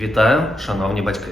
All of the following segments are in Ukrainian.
Вітаю, шановні батьки.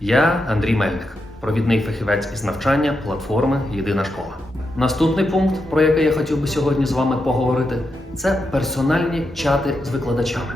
Я Андрій Мельник, провідний фахівець із навчання платформи Єдина школа. Наступний пункт, про який я хотів би сьогодні з вами поговорити, це персональні чати з викладачами.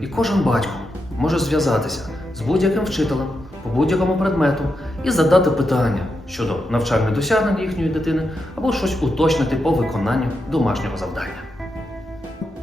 І кожен батько може зв'язатися з будь-яким вчителем по будь-якому предмету і задати питання щодо навчальних досягнень їхньої дитини або щось уточнити по виконанню домашнього завдання.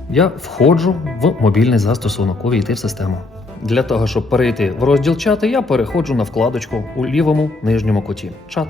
Я входжу в мобільний застосунок увійти в систему. Для того, щоб перейти в розділ чати, я переходжу на вкладочку у лівому нижньому куті чат.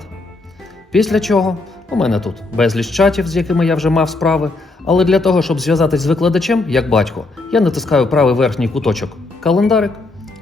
Після чого у мене тут безліч чатів, з якими я вже мав справи. Але для того, щоб зв'язатись з викладачем, як батько, я натискаю правий верхній куточок календарик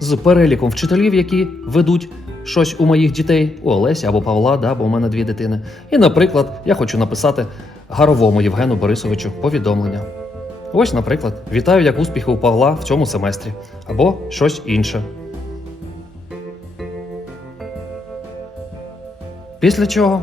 з переліком вчителів, які ведуть щось у моїх дітей, у Олесі або Павла, да, бо у мене дві дитини. І, наприклад, я хочу написати Гаровому Євгену Борисовичу повідомлення. Ось, наприклад, вітаю як успіхи у Павла в цьому семестрі, або щось інше. Після чого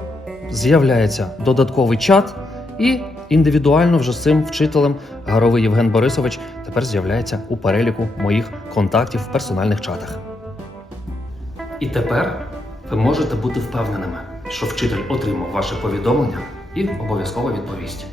з'являється додатковий чат, і індивідуально вже з цим вчителем Гаровий Євген Борисович тепер з'являється у переліку моїх контактів в персональних чатах. І тепер ви можете бути впевненими, що вчитель отримав ваше повідомлення і обов'язково відповість.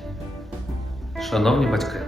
Шановні батьки,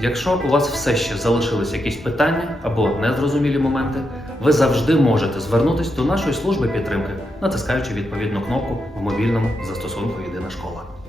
якщо у вас все ще залишились якісь питання або незрозумілі моменти, ви завжди можете звернутися до нашої служби підтримки, натискаючи відповідну кнопку в мобільному застосунку Єдина школа.